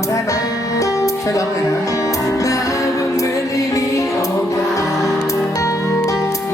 องได้ไหมช่วยร้องหน่อยนะแม้ว่าเหมือนไม่มีโอกาส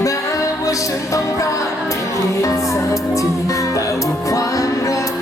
แม้ว่าฉันต้องพลาดไปอีกสักทีแต่ว่าความรัก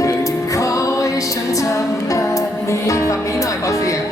ก็ยังขอให้ฉันทำแบบนี้ฟังนี้หน่อยขอเสียง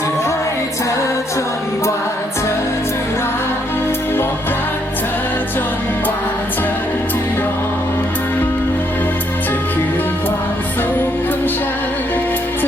จะให้เธอจนกว่า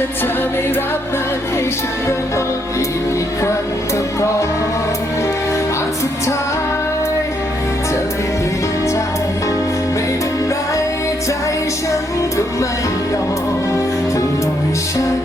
ถ้าเธอไม่รับมันให้ฉันเริ่มต้นอีกอีกครั้งก็พออาจสุดท้ายเธอไม่เปลี่ยนใจ ไม่เป็นไรใจฉันก็ไม่ยอมเธอรอให้ฉัน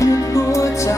หยุดหัวใจ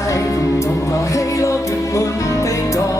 ต้องรอให้โลกหยุดหมุนไปก่อ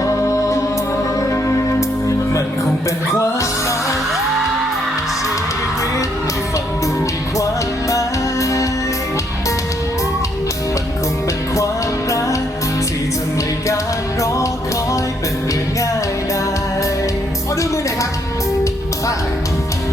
น มันคงเป็นความ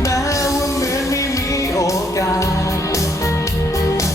แม้ว่าเหมือนไม่มีโอกาส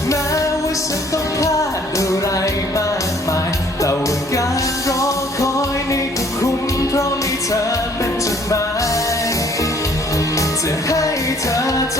แม้ว่าฉันต้องพลาดอะไรมากมาย แต่ว่าการรอคอยนี้ก็คุ้มเพราะมีเธอเป็นจุดหมายจะให้เธอจ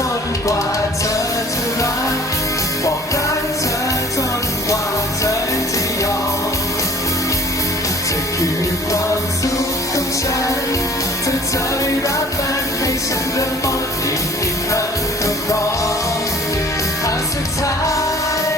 ธอได้รับมันให้ฉันเริ่มต้นอีกอีกครั้งก็พร้อมหากสุดท้าย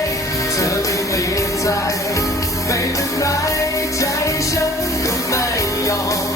เธอไม่เปลี่ยนใจไม่เป็นไรใจฉันก็ไม่ยอม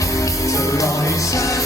เธอรอให้ฉัน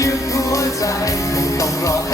ยืมหัวใจคงต้องรอให้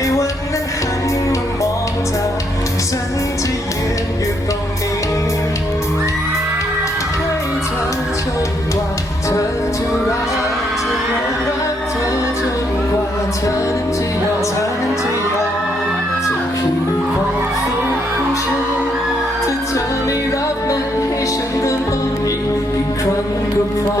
ก็พอ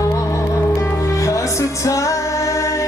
หากสุดท้าย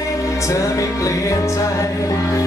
เธอไม่เปลี่ยนใจ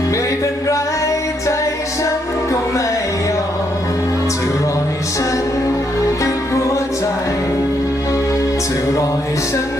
ไม่เป็นไรใจฉันก็ไม่ยอมจะรอให้ฉันหยุดหัวใจจะรอให้ฉัน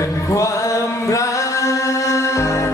เป็นความรัก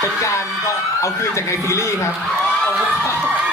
เป็นการก็เอาคืนจากในซีรีส์ครับ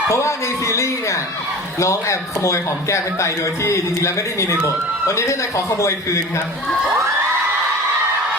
เพราะว่าในซีรีส์เนี่ยน้องแอบขโมยหอมแก้มเป็นไปโดยที่จริงๆแล้วไม่ได้มีในบท วันนี้พี่นายขอขโมยคืนครับ